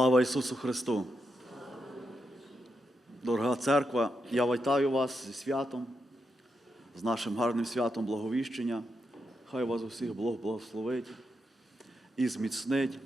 Слава Ісусу Христу! Дорога церква, я вітаю вас зі святом, з нашим гарним святом благовіщення. Хай вас усіх Бог благословить і зміцнить.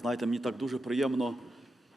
Знаєте, мені так дуже приємно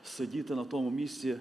сидіти на тому місці,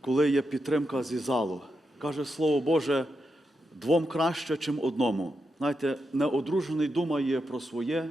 коли є підтримка зі залу. Каже Слово Боже, двом краще, чим одному. Знаєте, неодружений думає про своє.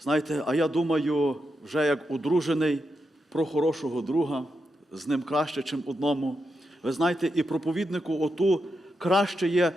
Знаєте, а я думаю, вже як одружений про хорошого друга, з ним краще, чим одному. Ви знаєте, і проповіднику оту краще є,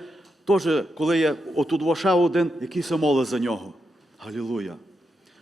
теж, коли є отут воше один, який се молить за нього. Галілуя.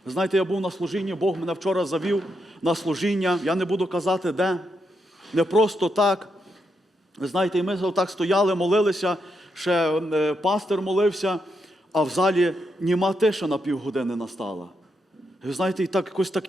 Ви знаєте, я був на служінні, Бог мене вчора завів на служіння. Я не буду казати, де. Не просто так. Ви знаєте, і ми так стояли, молилися, ще е, пастир молився, а в залі німа тиша на півгодини настала. І знаєте, і так якось так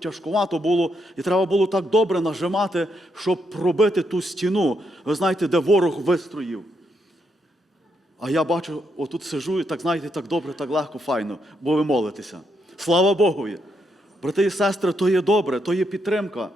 тяжкувато було, і треба було так добре нажимати, щоб пробити ту стіну. Ви знаєте, де ворог вистроїв. А я бачу, отут сижу і так, знаєте, так добре, так легко, файно, бо ви молитеся. Слава Богові! Брати і сестри, то є добре, то є підтримка.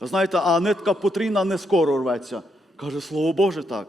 Знаєте, а нитка потрійна не скоро рветься. Каже, Слово Боже, так.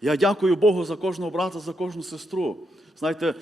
Я дякую Богу за кожного брата, за кожну сестру. Знаєте,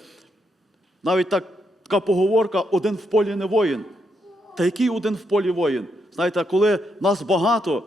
навіть так, така поговорка один в полі не воїн. Та який один в полі воїн? Знаєте, коли нас багато,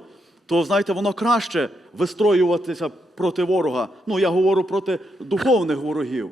то знаєте, воно краще вистроюватися проти ворога. Ну, я говорю проти духовних ворогів.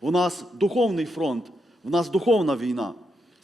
У нас духовний фронт, у нас духовна війна.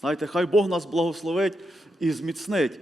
Знаєте, хай Бог нас благословить і зміцнить.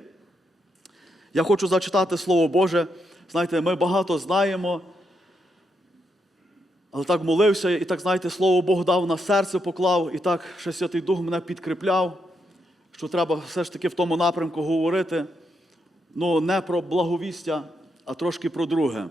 Я хочу зачитати Слово Боже. Знаєте, ми багато знаємо, але так молився, і так, знаєте, Слово Бог дав на серце поклав, і так ще Святий Дух мене підкріпляв, що треба все ж таки в тому напрямку говорити. Ну, не про благовістя, а трошки про друге.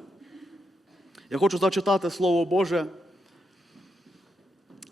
Я хочу зачитати Слово Боже.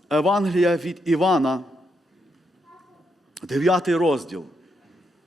Евангелія від Івана, 9 розділ.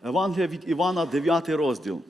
Евангелія від Івана, 9 розділ.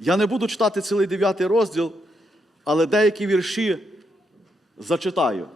Я не буду читати цілий 9 розділ, але деякі вірші зачитаю.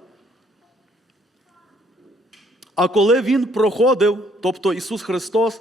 А коли він проходив, тобто Ісус Христос,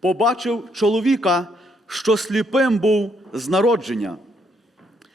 побачив чоловіка, що сліпим був з народження,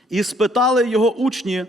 і спитали його учні,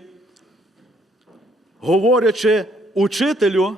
говорячи учителю,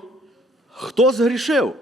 хто згрішив?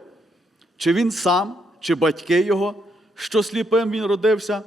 Чи він сам, чи батьки його, що сліпим він родився?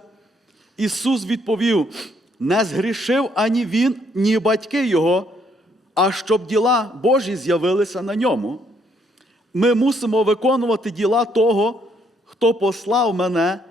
Ісус відповів: не згрішив ані він, ні батьки його, а щоб діла Божі з'явилися на ньому. Ми мусимо виконувати діла того, хто послав мене,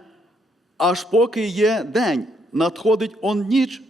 аж поки є день, надходить он ніч,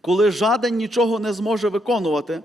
коли жаден нічого не зможе виконувати.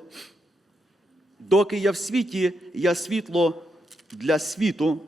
Доки я в світі, я світло для світу.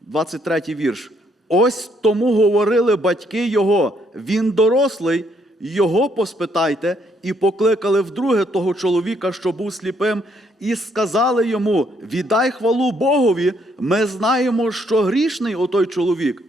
23 вірш. Ось тому говорили батьки його, він дорослий, його поспитайте, і покликали вдруге того чоловіка, що був сліпим, і сказали йому: Віддай хвалу Богові, ми знаємо, що грішний отой чоловік.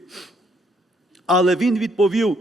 Але він відповів: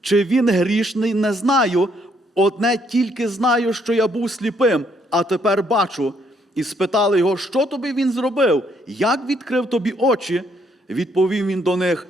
чи він грішний, не знаю. Одне тільки знаю, що я був сліпим, а тепер бачу. І спитали його, що тобі він зробив, як відкрив тобі очі. Відповів він до них: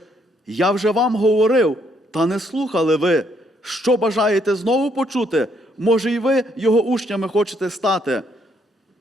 Я вже вам говорив, та не слухали ви. Що бажаєте знову почути? Може, і ви його учнями хочете стати?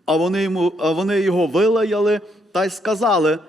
А вони, йому, а вони його вилаяли та й сказали: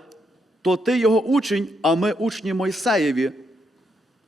то ти його учень, а ми учні Мойсеєві.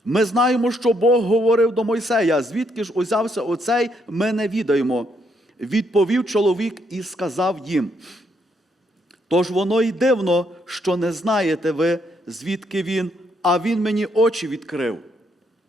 Ми знаємо, що Бог говорив до Мойсея, звідки ж узявся оцей, ми не відаємо. Відповів чоловік і сказав їм. Тож воно й дивно, що не знаєте ви, звідки він, а він мені очі відкрив.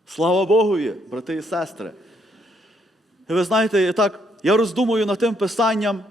Слава Богові, брати і сестри. І ви знаєте, я так, я роздумую над тим писанням,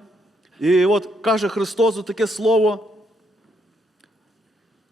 і от каже Христос таке слово,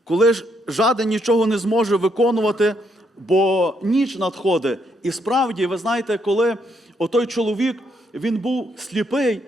коли ж жаден нічого не зможе виконувати, бо ніч надходить. І справді, ви знаєте, коли отой чоловік він був сліпий,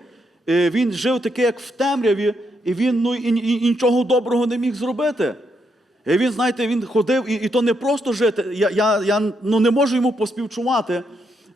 е, він жив таке, як в темряві, і він ну, і, і, і нічого доброго не міг зробити. І він, знаєте, він ходив, і, і то не просто жити. Я, я, я ну, не можу йому поспівчувати,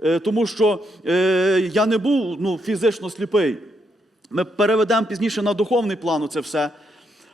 е, тому що е, я не був ну, фізично сліпий. Ми переведемо пізніше на духовний план це все.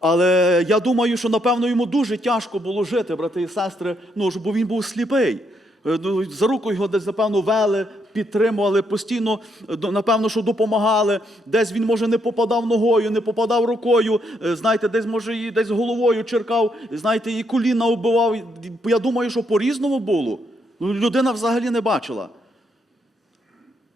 Але я думаю, що напевно йому дуже тяжко було жити, брати і сестри, ну, бо він був сліпий. Е, ну, За руку його десь, напевно, вели, підтримували, постійно, е, напевно, що допомагали. Десь він, може, не попадав ногою, не попадав рукою, е, знаєте, десь, може, і десь головою черкав, знаєте, і коліна вбивав. Я думаю, що по-різному було. Ну, людина взагалі не бачила.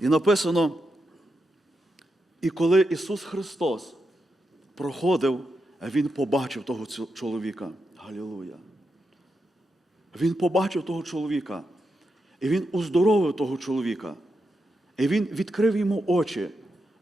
І написано, і коли Ісус Христос проходив, Він побачив того чоловіка. Галілуя. Він побачив того чоловіка. І він уздоровив того чоловіка. І він відкрив йому очі.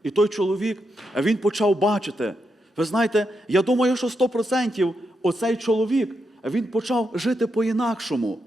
І той чоловік, він почав бачити. Ви знаєте, я думаю, що 100% оцей чоловік, він почав жити по-інакшому,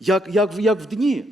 як, як, як в дні.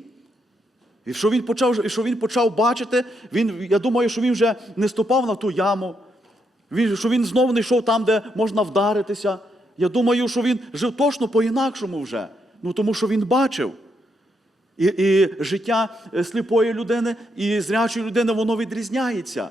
І що він почав, що він почав бачити, він, я думаю, що він вже не ступав на ту яму, він, що він знову не йшов там, де можна вдаритися. Я думаю, що він жив точно по-інакшому вже. Ну тому що він бачив. І, і життя е, сліпої людини і зрячої людини, воно відрізняється.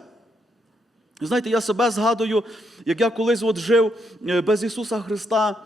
Знаєте, я себе згадую, як я колись от жив е, без Ісуса Христа.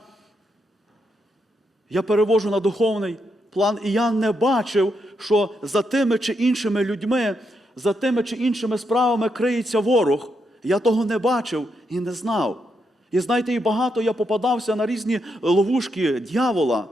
Я перевожу на духовний план, і я не бачив, що за тими чи іншими людьми, за тими чи іншими справами криється ворог. Я того не бачив і не знав. І знаєте, і багато я попадався на різні ловушки дьявола.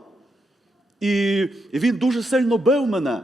І він дуже сильно бив мене.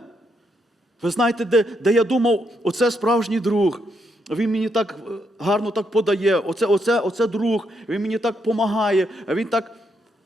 Ви знаєте, де, де я думав, оце справжній друг. Він мені так е, гарно так подає, оце, оце, оце друг, він мені так допомагає, він так.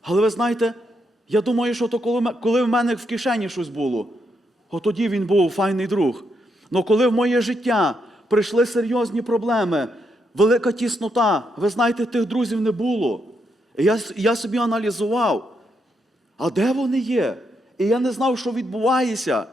Але ви знаєте, я думаю, що то коли, коли в мене в кишені щось було, от тоді він був файний друг. Але коли в моє життя прийшли серйозні проблеми, велика тіснота, ви знаєте, тих друзів не було. Я, я собі аналізував. А де вони є? І я не знав, що відбувається.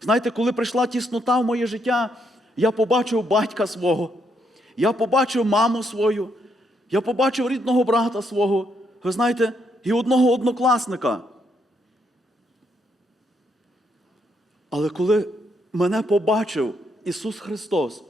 Знаєте, коли прийшла тіснота в моє життя, я побачив батька свого, я побачив маму свою, я побачив рідного брата свого, ви знаєте, і одного однокласника. Але коли мене побачив Ісус Христос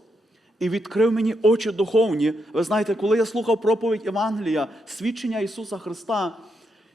і відкрив мені очі духовні, ви знаєте, коли я слухав проповідь Євангелія, свідчення Ісуса Христа,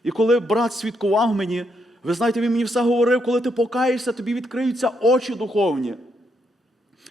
і коли брат свідкував мені, ви знаєте, він мені все говорив, коли ти покаєшся, тобі відкриються очі духовні.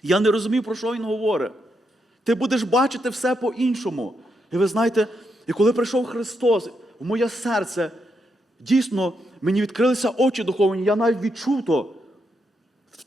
Я не розумів, про що він говорить. Ти будеш бачити все по-іншому. І ви знаєте, і коли прийшов Христос в моє серце, дійсно мені відкрилися очі духовні, я навіть відчув то.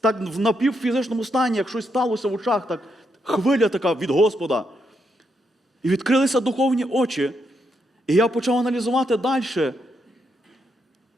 Так в напівфізичному стані, як щось сталося в очах, так хвиля така від Господа. І відкрилися духовні очі. І я почав аналізувати далі.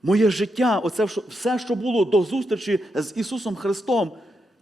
Моє життя, оце все, що було до зустрічі з Ісусом Христом,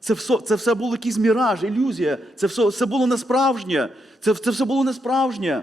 це все, це все було якийсь міраж, ілюзія. Це все, це було не справжнє. Це, це все було не справжнє.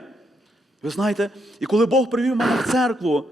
Ви знаєте, і коли Бог привів мене в церкву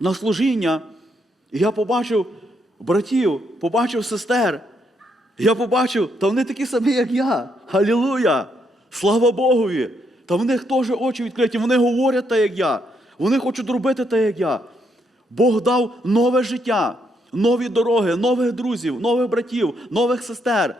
на служіння, і я побачив братів, побачив сестер, я побачив, та вони такі самі, як я. Халілуя! Слава Богові! Та в них теж очі відкриті, вони говорять так, як я. Вони хочуть робити так, як я. Бог дав нове життя, нові дороги, нових друзів, нових братів, нових сестер.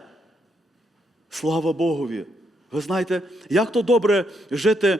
Слава Богові! Ви знаєте, як то добре жити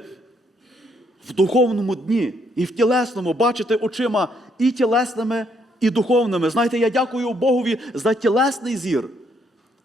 в духовному дні і в тілесному, бачити очима і тілесними, і духовними. Знаєте, я дякую Богові за тілесний зір.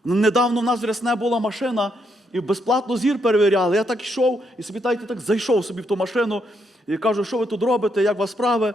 Недавно в нас в Рясне була машина, і безплатно зір перевіряли. Я так йшов і собі знаєте, так зайшов собі в ту машину і кажу, що ви тут робите, як вас справи?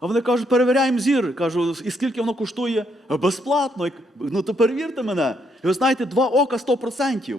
А вони кажуть, перевіряємо зір. Кажу, і скільки воно коштує? Безплатно. Ну то перевірте мене. І ви знаєте, два ока 100%.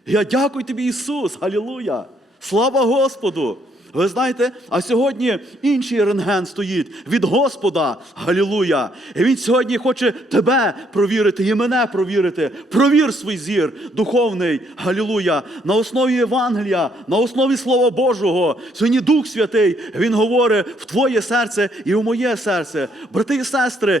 Я дякую тобі, Ісус, Алілуя! Слава Господу! Ви знаєте, а сьогодні інший рентген стоїть від Господа. Галілуя! І Він сьогодні хоче тебе провірити і мене провірити. Провір свій зір духовний. Галілуя! На основі Євангелія, на основі Слова Божого. Сьогодні Дух Святий, Він говорить в твоє серце і в моє серце. Брати і сестри,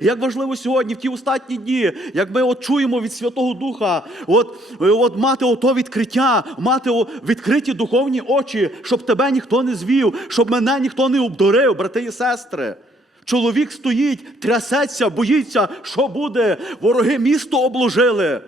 як важливо сьогодні, в ті останні дні, як ми от чуємо від Святого Духа, от, от мати ото відкриття, мати відкриті духовні очі, щоб тебе ніхто не звів, щоб мене ніхто не обдурив, брати і сестри. Чоловік стоїть, трясеться, боїться, що буде. Вороги місто обложили.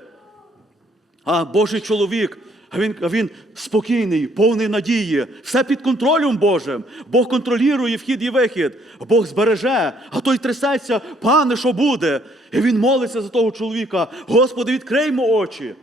А Божий чоловік, він, він спокійний, повний надії, все під контролем Божим. Бог контролює вхід і вихід, Бог збереже, а той трясеться, пане, що буде? І він молиться за того чоловіка. Господи, відкрий йому очі.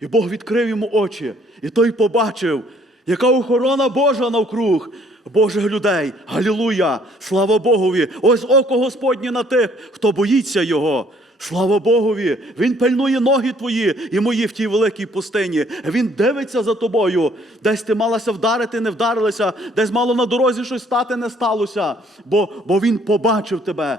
І Бог відкрив йому очі, і той побачив, яка охорона Божа навкруг. Божих людей. Галілуя! Слава Богові! Ось око Господнє на тих, хто боїться Його. Слава Богові! Він пильнує ноги твої і мої в тій великій пустині. Він дивиться за тобою. Десь ти малася вдарити, не вдарилася, десь мало на дорозі щось стати не сталося. Бо, бо він побачив тебе.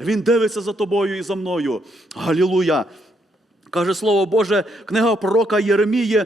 Він дивиться за тобою і за мною. Галілуя! Каже Слово Боже, книга пророка Єремії,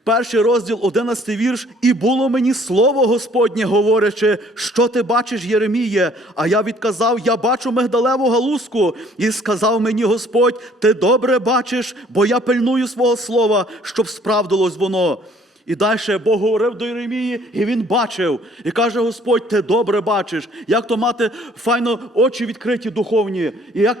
перший розділ, 11 вірш. І було мені слово Господнє, говорячи, що ти бачиш, Єреміє? А я відказав: Я бачу мигдалеву галузку. І сказав мені Господь: Ти добре бачиш, бо я пильную свого слова, щоб справдилось воно. І далі Бог говорив до Єремії, і він бачив. І каже Господь, ти добре бачиш, як то мати файно очі відкриті духовні, і як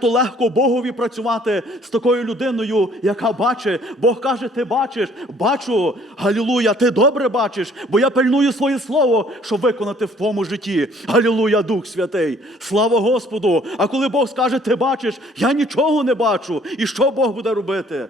то легко Богові працювати з такою людиною, яка бачить. Бог каже, ти бачиш, бачу, Галілуя, ти добре бачиш, бо я пильную своє слово, щоб виконати в твоєму житті. Галілуя, Дух Святий. Слава Господу! А коли Бог скаже, ти бачиш, я нічого не бачу. І що Бог буде робити?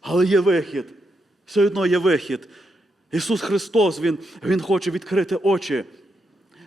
Але є вихід. Все одно є вихід. Ісус Христос, Він, Він хоче відкрити очі.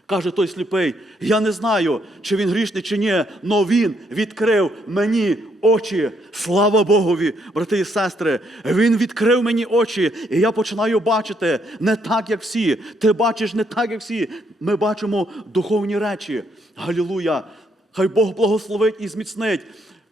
Каже той сліпий, я не знаю, чи він грішний, чи ні, але він відкрив мені очі. Слава Богові, брати і сестри. Він відкрив мені очі, і я починаю бачити не так, як всі. Ти бачиш не так, як всі. Ми бачимо духовні речі. Галілуя! Хай Бог благословить і зміцнить.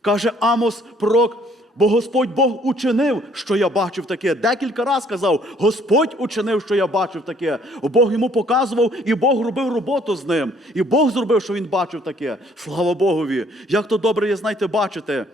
Каже Амос пророк. Бо Господь Бог учинив, що я бачив таке. Декілька разів казав, Господь учинив, що я бачив таке. Бог йому показував, і Бог робив роботу з ним. І Бог зробив, що він бачив таке. Слава Богові! Як то добре є, знаєте, бачити.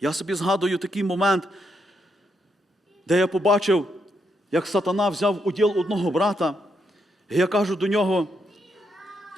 Я собі згадую такий момент, де я побачив, як сатана взяв уділ одного брата. І я кажу до нього: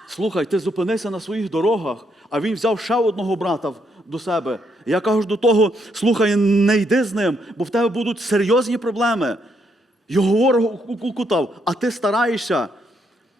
слухай, ти зупинися на своїх дорогах, а він взяв ще одного брата до себе. Я кажу до того, слухай, не йди з ним, бо в тебе будуть серйозні проблеми. Його ворог укутав, а ти стараєшся.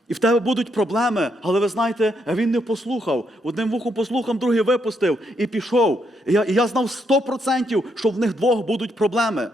І в тебе будуть проблеми, але ви знаєте, він не послухав. Одним вухом послухав, другий випустив і пішов. І я, і я знав 100%, що в них двох будуть проблеми.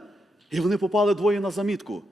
І вони попали двоє на замітку.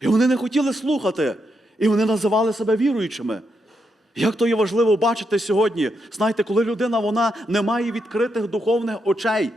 І вони не хотіли слухати. І вони називали себе віруючими. Як то є важливо бачити сьогодні, знаєте, коли людина вона не має відкритих духовних очей,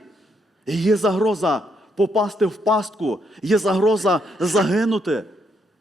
є загроза попасти в пастку, є загроза загинути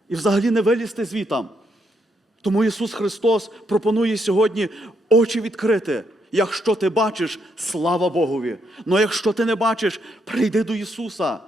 і взагалі не вилізти звітам. Тому Ісус Христос пропонує сьогодні очі відкрити. Якщо ти бачиш, слава Богові. Ну якщо ти не бачиш, прийди до Ісуса.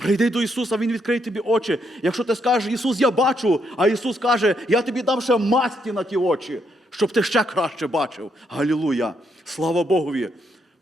Прийди до Ісуса, Він відкриє тобі очі. Якщо ти скажеш, Ісус, я бачу, а Ісус каже, я тобі дам ще масті на ті очі, щоб ти ще краще бачив. Галілуя! Слава Богові!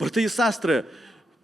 Брати і сестри,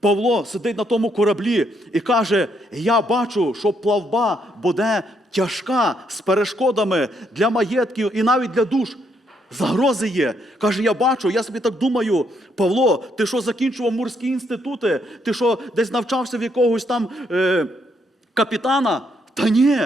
Павло сидить на тому кораблі і каже: Я бачу, що плавба буде тяжка з перешкодами для маєтків і навіть для душ. Загрози є. Каже, я бачу, я собі так думаю, Павло, ти що закінчував морські інститути? Ти що десь навчався в якогось там е, капітана? Та ні.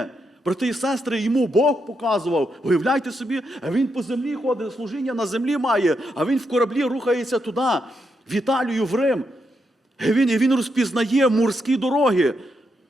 Брати і сестри, йому Бог показував. Уявляйте собі, він по землі ходить, служіння на землі має, а він в кораблі рухається туди, в Італію, в Рим. І він, і він розпізнає морські дороги.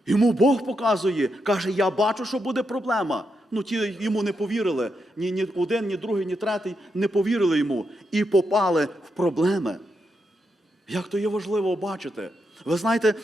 Йому Бог показує, каже, я бачу, що буде проблема. Ну, ті йому не повірили. Ні, ні один, ні другий, ні третій не повірили йому і попали в проблеми. Як то є важливо бачити. Ви знаєте,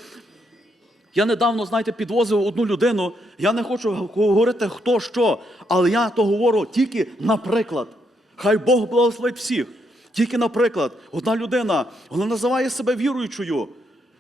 я недавно, знаєте, підвозив одну людину. Я не хочу говорити хто що, але я то говорю тільки наприклад. Хай Бог благословить всіх. Тільки наприклад, одна людина, вона називає себе віруючою.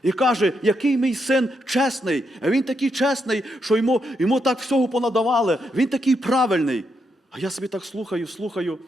І каже, який мій син чесний. А він такий чесний, що йому, йому так всього понадавали. Він такий правильний. А я собі так слухаю, слухаю.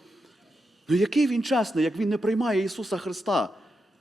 Ну який він чесний, як він не приймає Ісуса Христа?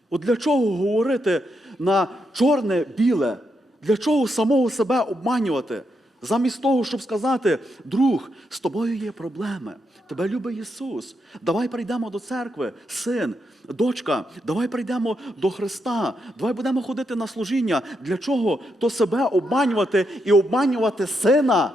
От для чого говорити на чорне біле? Для чого самого себе обманювати? Замість того, щоб сказати, друг, з тобою є проблеми. Тебе любить Ісус. Давай прийдемо до церкви, син, дочка, давай прийдемо до Христа. Давай будемо ходити на служіння. Для чого? То себе обманювати і обманювати сина.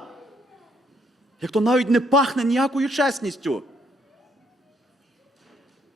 Як то навіть не пахне ніякою чесністю.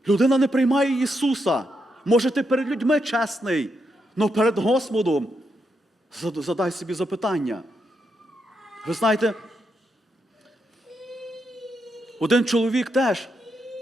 Людина не приймає Ісуса. Може, ти перед людьми чесний, але перед Господом задай собі запитання. Ви знаєте, один чоловік теж,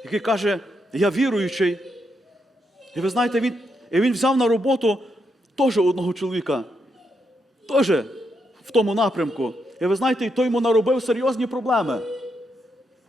який каже, я віруючий. І ви знаєте, він, і він взяв на роботу теж одного чоловіка, теж в тому напрямку. І ви знаєте, і той йому наробив серйозні проблеми.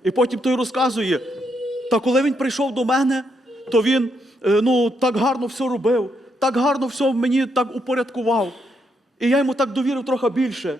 І потім той розказує, та коли він прийшов до мене, то він е, ну, так гарно все робив, так гарно все мені так упорядкував. І я йому так довірив трохи більше.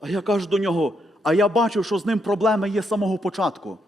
А я кажу до нього, а я бачив, що з ним проблеми є з самого початку.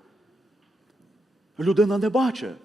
Людина не бачить.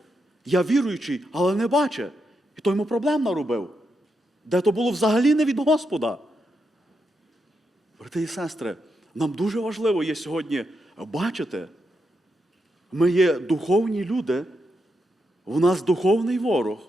Я віруючий, але не бачить. І то йому проблем наробив. Де то було взагалі не від Господа. Брати і сестри, нам дуже важливо є сьогодні бачити. Ми є духовні люди, у нас духовний ворог.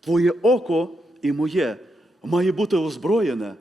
Твоє око і моє має бути озброєне.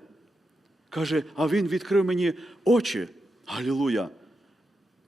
Каже, а він відкрив мені очі. Галілуя.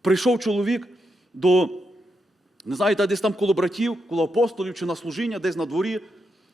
Прийшов чоловік до, не знаю, та десь там коло братів, коло апостолів чи на служіння, десь на дворі,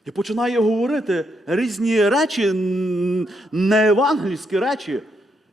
і починає говорити різні речі, не евангельські речі.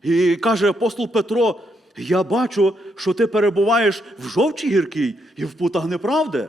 І каже апостол Петро: я бачу, що ти перебуваєш в жовчій гіркій і в путах неправди.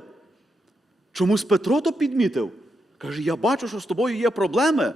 Чомусь Петро то підмітив. Каже, я бачу, що з тобою є проблеми.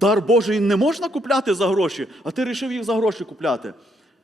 Дар Божий не можна купляти за гроші, а ти вирішив їх за гроші купляти.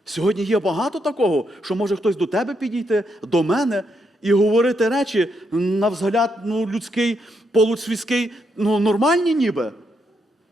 Сьогодні є багато такого, що може хтось до тебе підійти, до мене і говорити речі на взгляд ну, людський, полуцвітський, ну, нормальні ніби.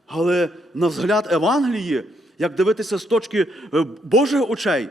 Але на взгляд Евангелії, як дивитися з точки е, Божих очей,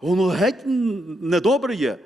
воно геть недобре є.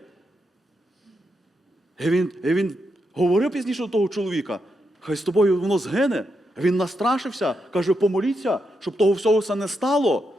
І він, і він говорив пізніше до того чоловіка, хай з тобою воно згине. Він настрашився, каже, помоліться, щоб того всього все не стало.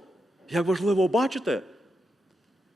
Як важливо бачити.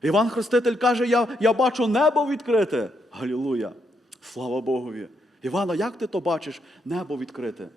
Іван Хреститель каже, я, я бачу небо відкрите. Галілуя! Слава Богові! Івана, як ти то бачиш? Небо відкрите.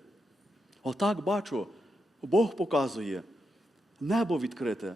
Отак бачу. Бог показує. Небо відкрите.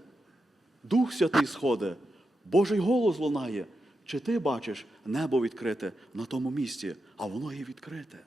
Дух Святий сходить, Божий голос лунає. Чи ти бачиш небо відкрите на тому місці, а воно є відкрите.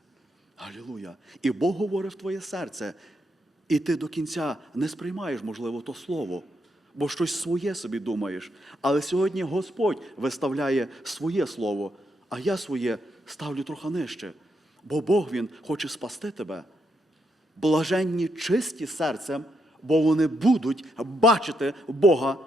Алілуя. І Бог говорить в твоє серце, і ти до кінця не сприймаєш, можливо, то слово, бо щось своє собі думаєш. Але сьогодні Господь виставляє своє слово, а я своє ставлю трохи нижче. Бо Бог Він хоче спасти тебе. Блаженні чисті серцем, бо вони будуть бачити Бога,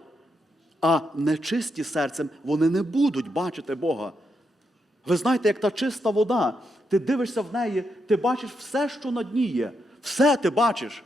а нечисті серцем вони не будуть бачити Бога. Ви знаєте, як та чиста вода, ти дивишся в неї, ти бачиш все, що на дні є. Все ти бачиш.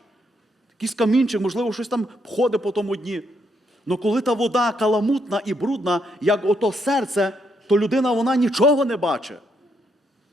Якийсь камінчик, можливо, щось там ходить по тому дні. Але коли та вода каламутна і брудна, як ото серце, то людина вона нічого не бачить.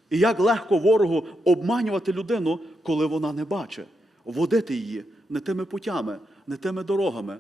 І як легко ворогу обманювати людину, коли вона не бачить, водити її не тими путями, не тими дорогами.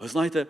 Ви знаєте,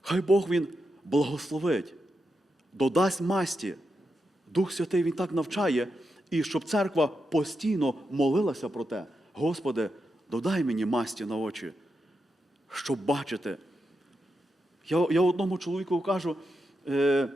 хай Бог Він благословить, додасть масті. Дух Святий Він так навчає, і щоб церква постійно молилася про те, Господи, додай мені масті на очі, щоб бачити. Я, я одному чоловіку кажу, е,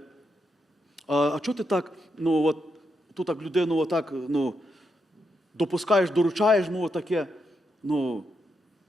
а, а чого ти так, ну, от, тут так людину отак, ну, допускаєш, доручаєш йому таке. Ну,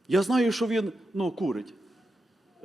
я знаю, що він ну, курить.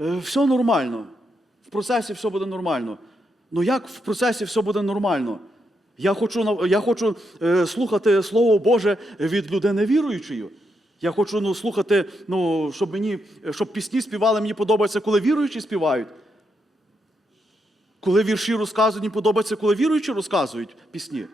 Е, Все нормально. В процесі все буде нормально. Ну як в процесі все буде нормально? Я хочу, я хочу е, слухати Слово Боже від людини віруючої. Я хочу ну, слухати, ну, щоб мені, щоб пісні співали, мені подобається, коли віруючі співають. Коли вірші розказують, мені подобається, коли віруючі розказують пісні.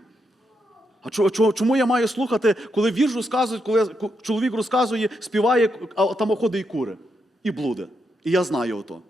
А чо- чо- чому я маю слухати, коли вірш розказують, коли чоловік розказує, співає, а там ходить і кури, і блуде. І я знаю ото.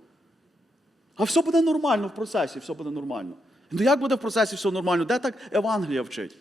А все буде нормально в процесі, все буде нормально. Ну як буде в процесі все нормально? Де так Евангелія вчить?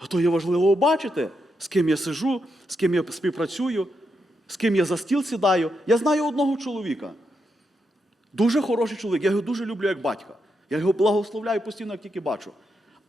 А то є важливо бачити, з ким я сижу, з ким я співпрацюю, з ким я за стіл сідаю. Я знаю одного чоловіка. Дуже хороший чоловік. Я його дуже люблю як батька. Я його благословляю постійно, як тільки бачу.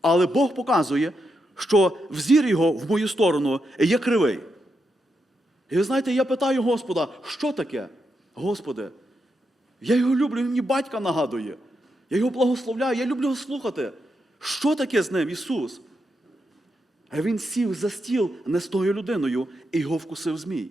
Але Бог показує, що взір його в мою сторону є кривий. І ви знаєте, я питаю Господа, що таке? Господи, я його люблю, він мені батька нагадує. Я його благословляю, я люблю його слухати. Що таке з ним, Ісус? А він сів за стіл не з тою людиною і його вкусив змій.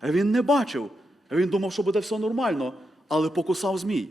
А він не бачив. А він думав, що буде все нормально, але покусав змій.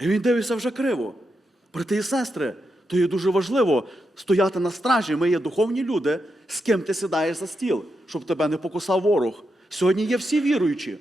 І він дивився вже криво. Брати і сестри, то є дуже важливо стояти на стражі. Ми є духовні люди, з ким ти сідаєш за стіл, щоб тебе не покусав ворог. Сьогодні є всі віруючі.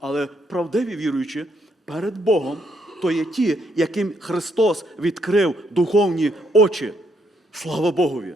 Але правдиві віруючі перед Богом то є ті, яким Христос відкрив духовні очі. Слава Богові!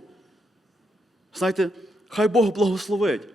Знаєте, хай Бог благословить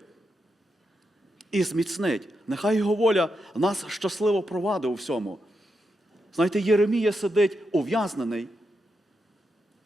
і зміцнить. Нехай Його воля нас щасливо провадить у всьому. Знаєте, Єремія сидить ув'язнений,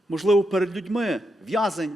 можливо, перед людьми в'язень,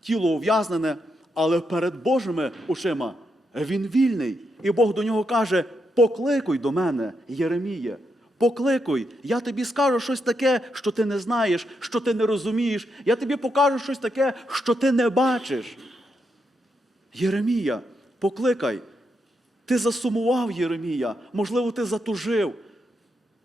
тіло ув'язнене, але перед Божими очима він вільний. І Бог до нього каже: покликуй до мене, Єремія. Покликуй, я тобі скажу щось таке, що ти не знаєш, що ти не розумієш. Я тобі покажу щось таке, що ти не бачиш. Єремія, покликай. Ти засумував, Єремія, можливо, ти затужив.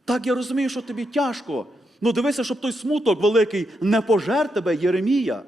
Так я розумію, що тобі тяжко. Ну дивися, щоб той смуток великий не пожер тебе, Єремія.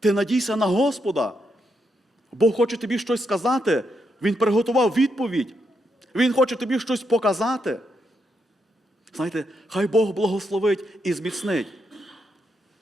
Ти надійся на Господа. Бог хоче тобі щось сказати. Він приготував відповідь. Він хоче тобі щось показати. Знаєте, хай Бог благословить і зміцнить.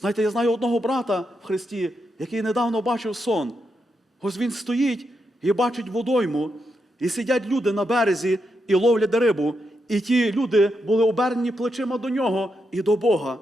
Знаєте, я знаю одного брата в Христі, який недавно бачив сон. Ось він стоїть і бачить водойму, і сидять люди на березі і ловлять рибу. І ті люди були обернені плечима до нього і до Бога.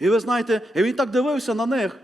І ви знаєте, і він так дивився на них.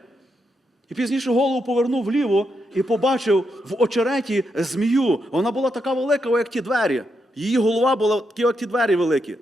І пізніше голову повернув вліво і побачив в очереті змію. Вона була така велика, як ті двері. Її голова була такі, як ті двері великі.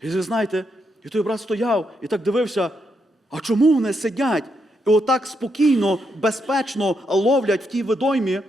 І ви знаєте, і той брат стояв і так дивився, а чому вони сидять і отак спокійно, безпечно ловлять в тій видоймі,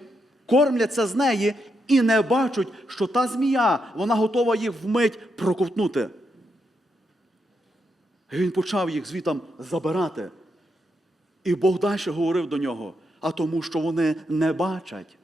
кормляться з неї і не бачать, що та змія, вона готова їх вмить проковтнути. І він почав їх звітам забирати. І Бог далі говорив до нього, а тому, що вони не бачать.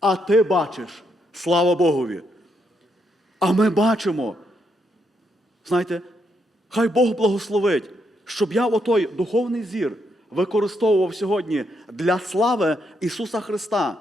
А ти бачиш, слава Богові. А ми бачимо. Знаєте, хай Бог благословить, щоб я отой духовний зір використовував сьогодні для слави Ісуса Христа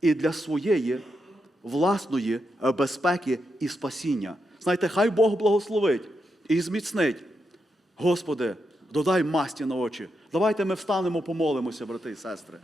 і для своєї власної безпеки і спасіння. Знаєте, хай Бог благословить і зміцнить. Господи, додай масті на очі. Давайте ми встанемо, помолимося, брати і сестри.